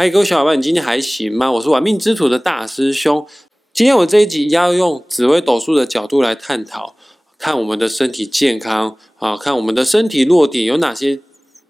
嗨，各位小伙伴，你今天还行吗？我是玩命之徒的大师兄。今天我这一集要用紫微斗数的角度来探讨，看我们的身体健康啊，看我们的身体弱点有哪些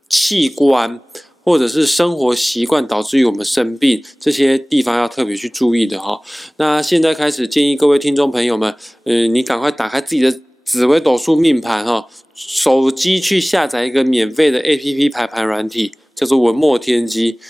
器官，或者是生活习惯导致于我们生病，这些地方要特别去注意的哈。那现在开始建议各位听众朋友们，嗯，你赶快打开自己的紫微斗数命盘哈，手机去下载一个免费的 A P P 排盘软体，叫做文墨天机。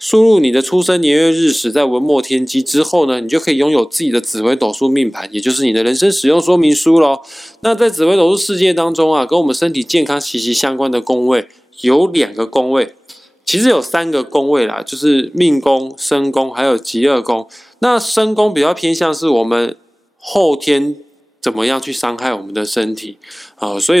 输入你的出生年月日时，在文墨天机之后呢，你就可以拥有自己的紫微斗数命盘，也就是你的人生使用说明书喽。那在紫微斗数世界当中啊，跟我们身体健康息息相关的宫位有两个宫位，其实有三个宫位啦，就是命宫、身宫还有极恶宫。那身宫比较偏向是我们后天怎么样去伤害我们的身体啊，所以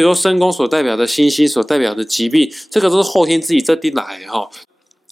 说身宫所代表的星星所代表的疾病，这个都是后天自己这地来哈。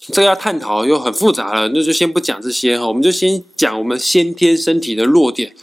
这个要探讨又很复杂了，那就先不讲这些哈，我们就先讲我们先天身体的弱点。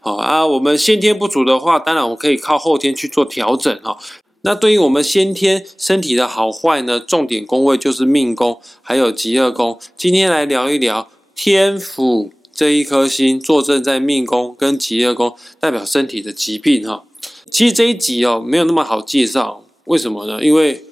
好啊，我们先天不足的话，当然我们可以靠后天去做调整哈。那对于我们先天身体的好坏呢，重点宫位就是命宫还有极恶宫。今天来聊一聊天府这一颗星坐镇在命宫跟极恶宫，代表身体的疾病哈。其实这一集哦没有那么好介绍，为什么呢？因为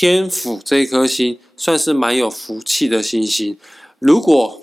天府这一颗星。算是蛮有福气的星星。如果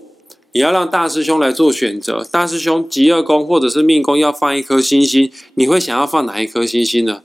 你要让大师兄来做选择，大师兄极二宫或者是命宫要放一颗星星，你会想要放哪一颗星星呢？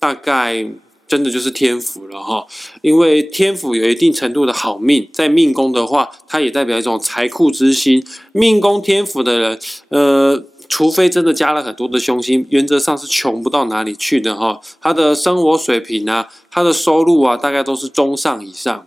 大概真的就是天府了哈，因为天府有一定程度的好命，在命宫的话，它也代表一种财库之星。命宫天府的人，呃。除非真的加了很多的凶星，原则上是穷不到哪里去的哈。他的生活水平啊，他的收入啊，大概都是中上以上。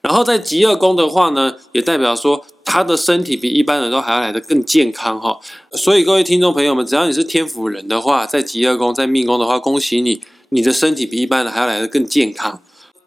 然后在极恶宫的话呢，也代表说他的身体比一般人都还要来的更健康哈。所以各位听众朋友们，只要你是天府人的话，在极恶宫、在命宫的话，恭喜你，你的身体比一般人还要来的更健康。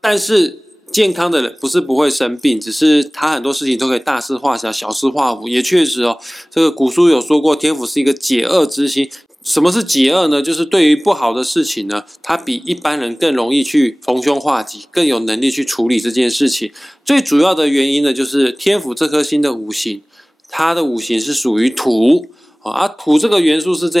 但是。健康的人不是不会生病，只是他很多事情都可以大事化小，小事化无。也确实哦，这个古书有说过，天府是一个解厄之星。什么是解厄呢？就是对于不好的事情呢，他比一般人更容易去逢凶化吉，更有能力去处理这件事情。最主要的原因呢，就是天府这颗星的五行，它的五行是属于土啊，土这个元素是这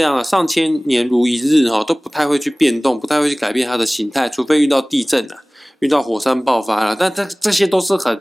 样的，上千年如一日哈，都不太会去变动，不太会去改变它的形态，除非遇到地震了。遇到火山爆发了，但这这些都是很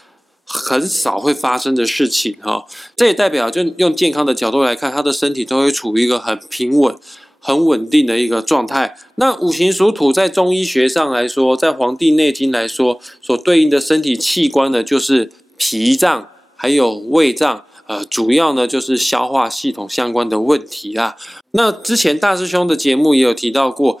很少会发生的事情哈。这也代表，就用健康的角度来看，他的身体都会处于一个很平稳、很稳定的一个状态。那五行属土，在中医学上来说，在《黄帝内经》来说，所对应的身体器官呢，就是脾脏还有胃脏。呃，主要呢就是消化系统相关的问题啦。那之前大师兄的节目也有提到过，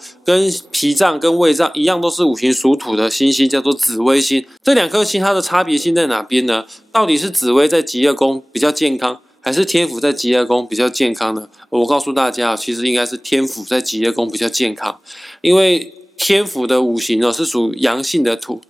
跟脾脏跟胃脏一样，都是五行属土的星星，叫做紫微星。这两颗星它的差别性在哪边呢？到底是紫微在极恶宫比较健康，还是天府在极恶宫比较健康呢？我告诉大家，其实应该是天府在极恶宫比较健康，因为天府的五行呢是属阳性的土。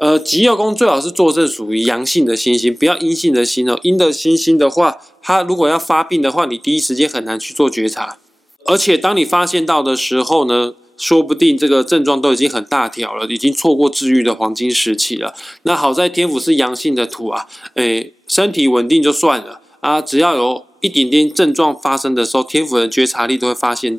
呃，极恶宫最好是坐镇属于阳性的星星，不要阴性的星哦。阴的星星的话，它如果要发病的话，你第一时间很难去做觉察。而且当你发现到的时候呢，说不定这个症状都已经很大条了，已经错过治愈的黄金时期了。那好在天府是阳性的土啊，诶，身体稳定就算了啊，只要有一点点症状发生的时候，天府的觉察力都会发现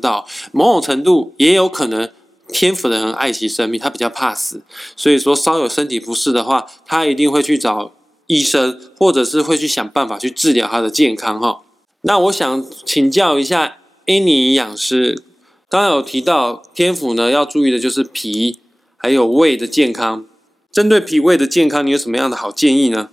到，某种程度也有可能。天府的人爱惜生命，他比较怕死，所以说稍有身体不适的话，他一定会去找医生，或者是会去想办法去治疗他的健康哈。那我想请教一下 Annie 营养师，刚刚有提到天府呢，要注意的就是脾还有胃的健康。针对脾胃的健康，你有什么样的好建议呢？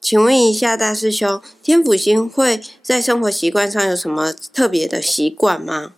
请问一下大师兄，天府星会在生活习惯上有什么特别的习惯吗？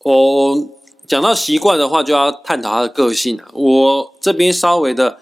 哦。讲到习惯的话，就要探讨他的个性了。我这边稍微的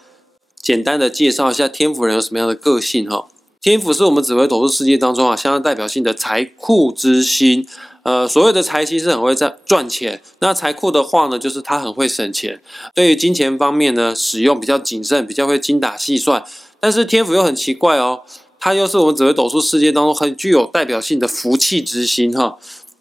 简单的介绍一下天府人有什么样的个性哈。天府是我们紫微斗数世界当中啊相当代表性的财库之星。呃，所谓的财星是很会赚赚钱。那财库的话呢，就是他很会省钱，对于金钱方面呢使用比较谨慎，比较会精打细算。但是天府又很奇怪哦，它又是我们紫微斗数世界当中很具有代表性的福气之星哈。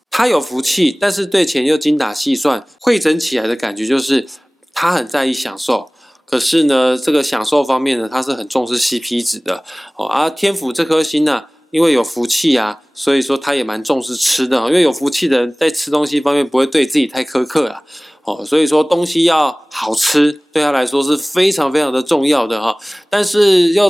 他有福气，但是对钱又精打细算，汇整起来的感觉就是他很在意享受，可是呢，这个享受方面呢，他是很重视 CP 值的哦。而天府这颗星呢，因为有福气啊，所以说他也蛮重视吃的，因为有福气的人在吃东西方面不会对自己太苛刻啊。哦，所以说东西要好吃，对他来说是非常非常的重要的哈。但是要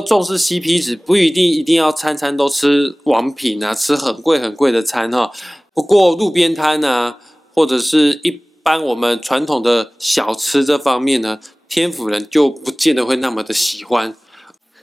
重视 CP 值，不一定一定要餐餐都吃王品啊，吃很贵很贵的餐哈。不过路边摊啊，或者是一般我们传统的小吃这方面呢，天府人就不见得会那么的喜欢。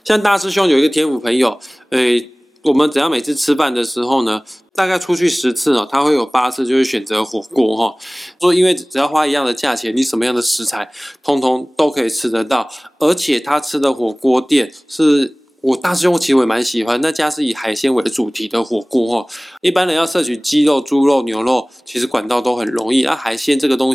像大师兄有一个天府朋友，诶。我们只要每次吃饭的时候呢，大概出去十次哦，他会有八次就会选择火锅哈。说因为只要花一样的价钱，你什么样的食材，通通都可以吃得到。而且他吃的火锅店是我大师兄其实也蛮喜欢，那家是以海鲜为主题的火锅哈。一般人要摄取鸡肉、猪肉、牛肉，其实管道都很容易。那海鲜这个东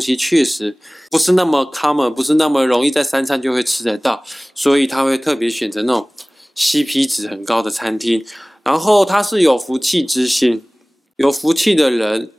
西确实不是那么 common，不是那么容易在三餐就会吃得到，所以他会特别选择那种 CP 值很高的餐厅。然后他是有福气之心，有福气的人，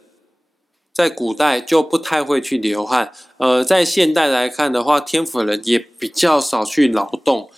在古代就不太会去流汗。呃，在现代来看的话，天府人也比较少去劳动。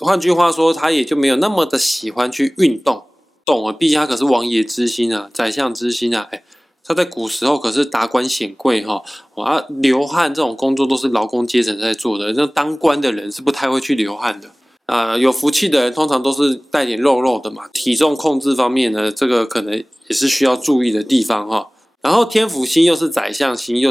换句话说，他也就没有那么的喜欢去运动。动啊，毕竟他可是王爷之心啊，宰相之心啊。哎，他在古时候可是达官显贵哈。啊，流汗这种工作都是劳工阶层在做的，那当官的人是不太会去流汗的。啊，有福气的人通常都是带点肉肉的嘛。体重控制方面呢，这个可能也是需要注意的地方哈。然后天府星又是宰相星，又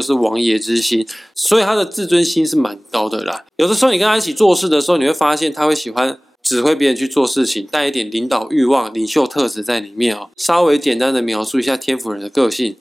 是王爷之星，所以他的自尊心是蛮高的啦。有的时候你跟他一起做事的时候，你会发现他会喜欢指挥别人去做事情，带一点领导欲望、领袖特质在里面哦。稍微简单的描述一下天府人的个性。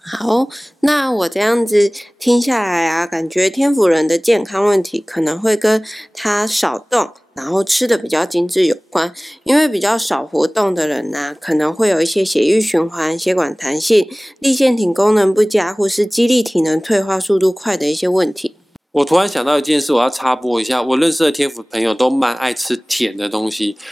好，那我这样子听下来啊，感觉天府人的健康问题可能会跟他少动，然后吃的比较精致有关。因为比较少活动的人呢，可能会有一些血液循环、血管弹性、立腺体功能不佳，或是肌力体能退化速度快的一些问题。我突然想到一件事，我要插播一下，我认识的天府朋友都蛮爱吃甜的东西。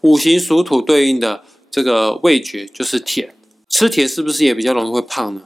五行属土对应的这个味觉就是甜，吃甜是不是也比较容易会胖呢？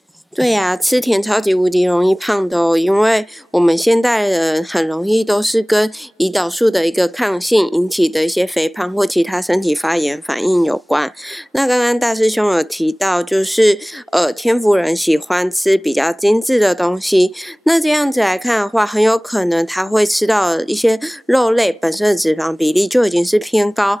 对呀，吃甜超级无敌容易胖的哦，因为我们现代人很容易都是跟胰岛素的一个抗性引起的一些肥胖或其他身体发炎反应有关。那刚刚大师兄有提到，就是呃天福人喜欢吃比较精致的东西，那这样子来看的话，很有可能他会吃到一些肉类本身的脂肪比例就已经是偏高。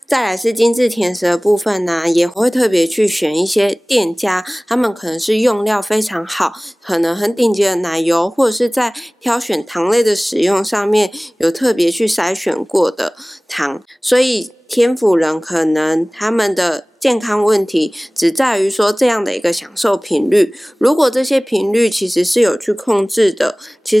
再来是精致甜食的部分呢，也会特别去选一些店家，他们可能是用料非常好，可能很顶级的奶油，或者是在挑选糖类的使用上面有特别去筛选过的糖。所以天府人可能他们的健康问题只在于说这样的一个享受频率。如果这些频率其实是有去控制的，其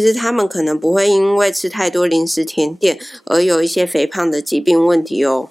实他们可能不会因为吃太多零食甜点而有一些肥胖的疾病问题哦。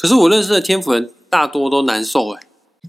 可是我认识的天府人大多都难受哎。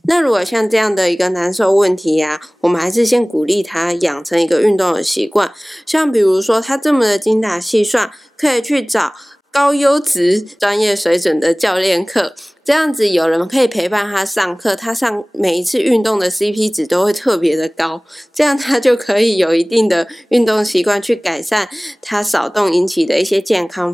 那如果像这样的一个难受问题呀，我们还是先鼓励他养成一个运动的习惯。像比如说他这么的精打细算，可以去找高优质、专业水准的教练课。这样子有人可以陪伴他上课，他上每一次运动的 CP 值都会特别的高。这样他就可以有一定的运动习惯，去改善他少动引起的一些健康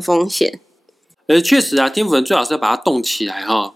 风险。呃，确实啊，天府人最好是要把它动起来哈，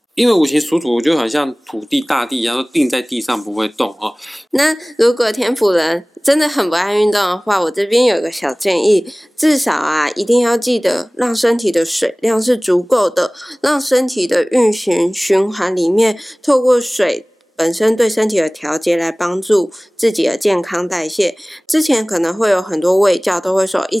因为五行属土，就好像土地、大地一样，都定在地上不会动哈。那如果天府人真的很不爱运动的话，我这边有个小建议，至少啊，一定要记得让身体的水量是足够的，让身体的运行循环里面透过水。本身对身体的调节来帮助自己的健康代谢。之前可能会有很多卫教都会说一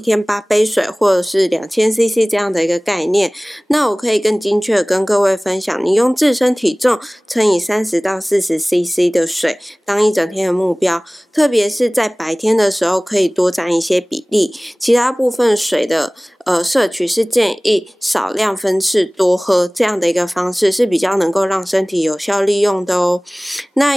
天八杯水或者是两千 CC 这样的一个概念。那我可以更精确的跟各位分享，你用自身体重乘以三十到四十 CC 的水当一整天的目标，特别是在白天的时候可以多占一些比例，其他部分水的。呃，摄取是建议少量分次多喝这样的一个方式是比较能够让身体有效利用的哦。那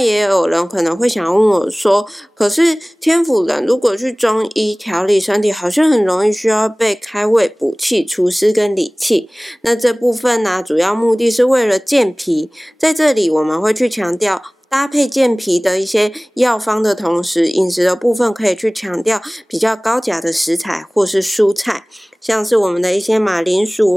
也有人可能会想问我说，可是天府人如果去中医调理身体，好像很容易需要被开胃补气、除湿跟理气。那这部分呢，主要目的是为了健脾，在这里我们会去强调。搭配健脾的一些药方的同时，饮食的部分可以去强调比较高钾的食材或是蔬菜。像是我们的一些马铃薯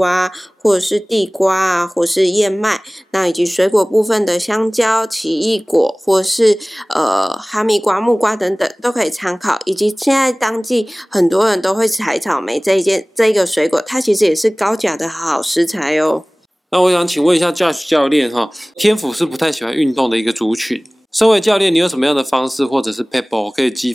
啊，或者是地瓜啊，或是燕麦，那以及水果部分的香蕉、奇异果，或是呃哈密瓜、木瓜等等，都可以参考。以及现在当季很多人都会采草莓这一件这一个水果，它其实也是高钾的好食材哦。那我想请问一下 Josh 教练哈，天府是不太喜欢运动的一个族群。身为教练，你有什么样的方式或者是 pebble 可以激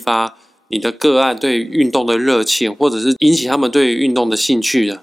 发你的个案对运动的热情，或者是引起他们对运动的兴趣呢？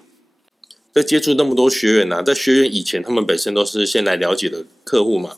在接触那么多学员呢，在学员以前，他们本身都是先来了解的客户嘛，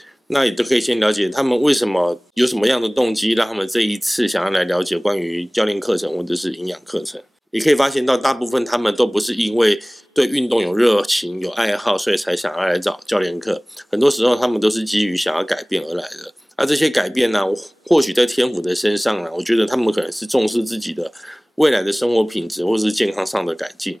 那也都可以先了解他们为什么有什么样的动机，让他们这一次想要来了解关于教练课程或者是营养课程。你可以发现到，大部分他们都不是因为对运动有热情、有爱好，所以才想要来找教练课。很多时候，他们都是基于想要改变而来的。而这些改变呢，或许在天府的身上呢，我觉得他们可能是重视自己的未来的生活品质或是健康上的改进。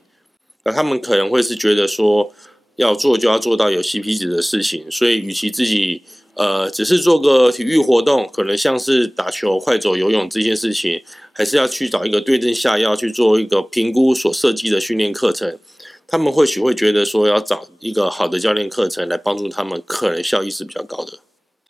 那他们可能会是觉得说，要做就要做到有 CP 值的事情，所以与其自己呃只是做个体育活动，可能像是打球、快走、游泳这件事情，还是要去找一个对症下药去做一个评估所设计的训练课程。他们或许会觉得说，要找一个好的教练课程来帮助他们，可能效益是比较高的。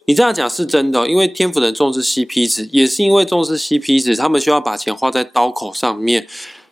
你这样讲是真的，因为天府人重视 CP 值，也是因为重视 CP 值，他们需要把钱花在刀口上面，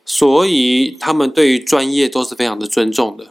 所以他们对于专业都是非常的尊重的。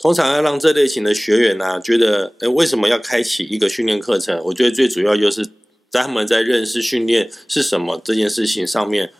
通常要让这类型的学员呢，觉得，诶，为什么要开启一个训练课程？我觉得最主要就是在他们在认识训练是什么这件事情上面，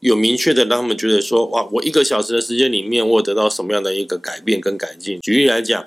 有明确的让他们觉得说，哇，我一个小时的时间里面，我得到什么样的一个改变跟改进。举例来讲。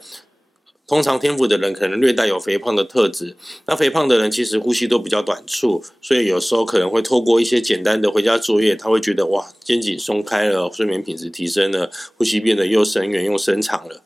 通常天赋的人可能略带有肥胖的特质，那肥胖的人其实呼吸都比较短促，所以有时候可能会透过一些简单的回家作业，他会觉得哇，肩颈松开了，睡眠品质提升了，呼吸变得又深远又深长了。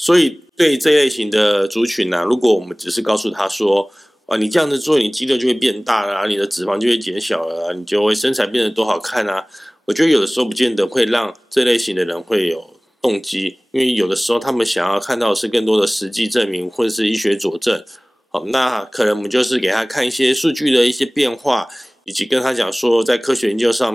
所以对这类型的族群呢，如果我们只是告诉他说，啊，你这样子做，你肌肉就会变大了，你的脂肪就会减小了，你就会身材变得多好看啊，我觉得有的时候不见得会让这类型的人会有。动机，因为有的时候他们想要看到的是更多的实际证明或者是医学佐证。好，那可能我们就是给他看一些数据的一些变化，以及跟他讲说，在科学研究上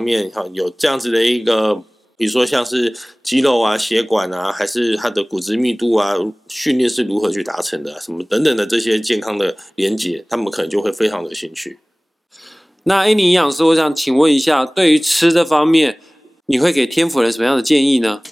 面，哈，有这样子的一个，比如说像是肌肉啊、血管啊，还是他的骨质密度啊，训练是如何去达成的，什么等等的这些健康的连接，他们可能就会非常的兴趣。那 A 尼营养师，我想请问一下，对于吃的方面，你会给天府人什么样的建议呢？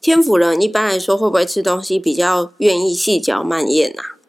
天府人一般来说会不会吃东西比较愿意细嚼慢咽啊？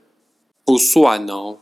不算哦，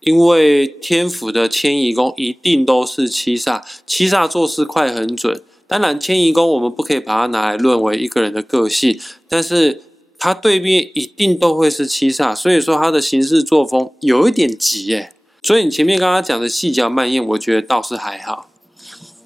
因为天府的迁移宫一定都是七煞，七煞做事快很准。当然，迁移宫我们不可以把它拿来论为一个人的个性，但是它对面一定都会是七煞，所以说它的行事作风有一点急耶。所以你前面刚刚讲的细嚼慢咽，我觉得倒是还好。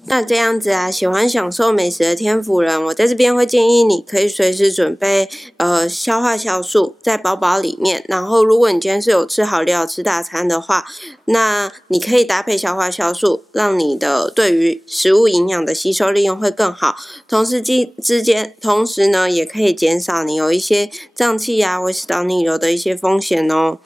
那这样子啊，喜欢享受美食的天府人，我在这边会建议你可以随时准备呃消化酵素在包包里面。然后，如果你今天是有吃好料、吃大餐的话，那你可以搭配消化酵素，让你的对于食物营养的吸收利用会更好。同时之之间，同时呢，也可以减少你有一些胀气啊、胃食道逆流的一些风险哦。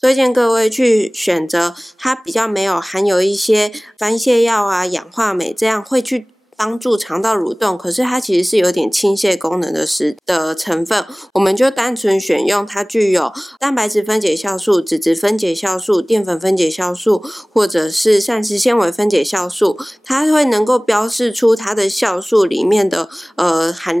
推荐各位去选择它比较没有含有一些番泻药啊、氧化镁这样。会去帮助肠道蠕动，可是它其实是有点倾泻功能的食的成分，我们就单纯选用它具有蛋白质分解酵素、脂质分解酵素、淀粉分解酵素，或者是膳食纤维分解酵素，它会能够标示出它的酵素里面的呃含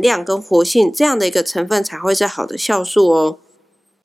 量跟活性，这样的一个成分才会是好的酵素哦。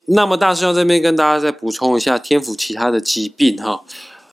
那么大师兄这边跟大家再补充一下天府其他的疾病哈。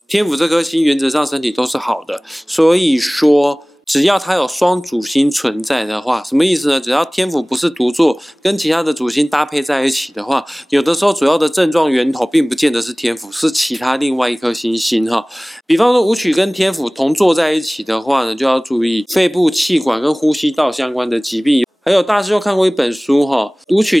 天府这颗星原则上身体都是好的，所以说只要它有双主星存在的话，什么意思呢？只要天府不是独坐，跟其他的主星搭配在一起的话，有的时候主要的症状源头并不见得是天府，是其他另外一颗星星哈。比方说武曲跟天府同坐在一起的话呢，就要注意肺部气管跟呼吸道相关的疾病。还有大师又看过一本书哈，武曲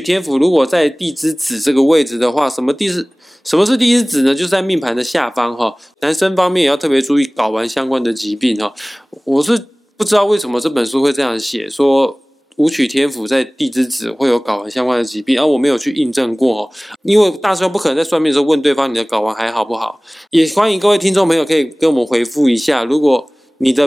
天府如果在地支子这个位置的话，什么地支？什么是地支子呢？就是在命盘的下方哈。男生方面也要特别注意睾丸相关的疾病哈。我是不知道为什么这本书会这样写，说武曲天府在地支子会有睾丸相关的疾病，而我没有去印证过。因为大师兄不可能在算命的时候问对方你的睾丸还好不好。也欢迎各位听众朋友可以跟我们回复一下，如果你的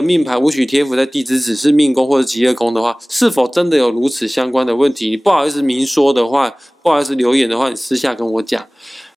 命盘武曲天府在地支只是命宫或者极恶宫的话，是否真的有如此相关的问题？你不好意思明说的话，不好意思留言的话，你私下跟我讲。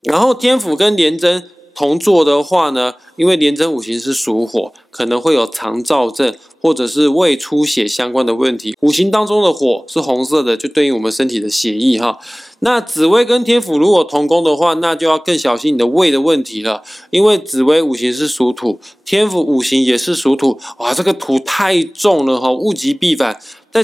然后天府跟廉贞同坐的话呢，因为廉贞五行是属火，可能会有肠燥症或者是胃出血相关的问题。五行当中的火是红色的，就对应我们身体的血液哈。那紫薇跟天府如果同宫的话，那就要更小心你的胃的问题了，因为紫薇五行是属土，天府五行也是属土，哇，这个土太重了哈，物极必反。再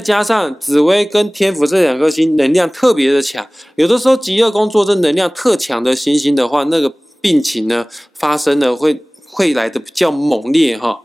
加上紫薇跟天府这两颗星能量特别的强，有的时候极恶宫坐这能量特强的星星的话，那个病情呢发生的会会来的比较猛烈哈。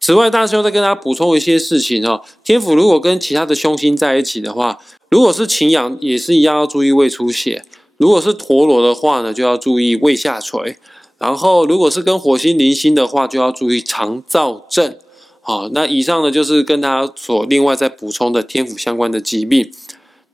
此外，大师兄再跟大家补充一些事情哈，天府如果跟其他的凶星在一起的话。如果是擎羊，也是一样要注意胃出血；如果是陀螺的话呢，就要注意胃下垂。然后，如果是跟火星、零星的话，就要注意肠燥症。好，那以上呢就是跟大家所另外再补充的天府相关的疾病。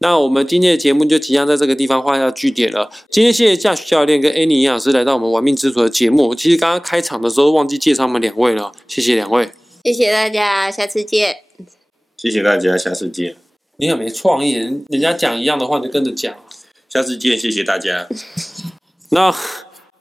那我们今天的节目就即将在这个地方画下句点了。今天谢谢驾驶教练跟 Annie 营养师来到我们玩命之徒的节目。其实刚刚开场的时候忘记介绍我们两位了，谢谢两位，谢谢大家，下次见。谢谢大家，下次见。你很没创意，人人家讲一样的话你就跟着讲。下次见，谢谢大家。那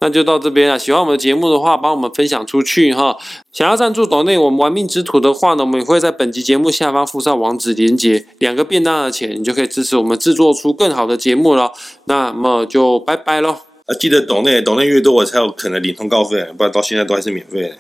那就到这边了。喜欢我们的节目的话，帮我们分享出去哈。想要赞助岛内我们玩命之徒的话呢，我们也会在本集节目下方附上网址连接，两个便当的钱，你就可以支持我们制作出更好的节目了。那么就拜拜喽。啊，记得岛内岛内越多，我才有可能领通告费，不然到现在都还是免费的。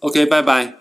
OK，拜拜。